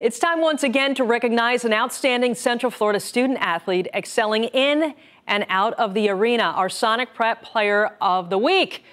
It's time once again to recognize an outstanding Central Florida student athlete excelling in and out of the arena, our Sonic Prep Player of the Week.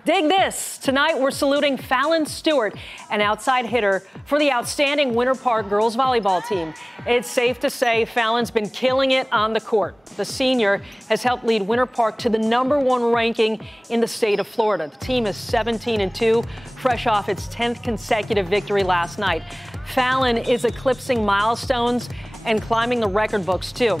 Dig this. Tonight, we're saluting Fallon Stewart, an outside hitter for the outstanding Winter Park girls volleyball team. It's safe to say Fallon's been killing it on the court. The senior has helped lead Winter Park to the number one ranking in the state of Florida. The team is 17 and 2, fresh off its 10th consecutive victory last night. Fallon is eclipsing milestones and climbing the record books, too.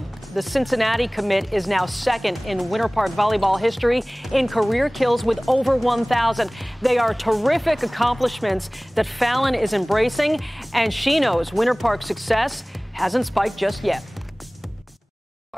The Cincinnati commit is now second in Winter Park volleyball history in career kills with over 1,000. They are terrific accomplishments that Fallon is embracing, and she knows Winter Park's success hasn't spiked just yet.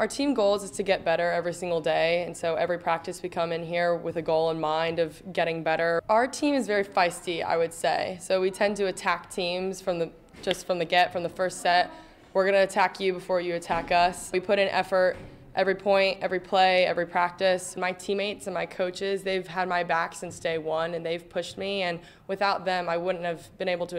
Our team goals is to get better every single day, and so every practice we come in here with a goal in mind of getting better. Our team is very feisty, I would say. So we tend to attack teams from the just from the get, from the first set. We're going to attack you before you attack us. We put in effort every point, every play, every practice. My teammates and my coaches, they've had my back since day one and they've pushed me and without them I wouldn't have been able to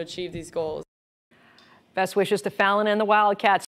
achieve these goals. Best wishes to Fallon and the Wildcats.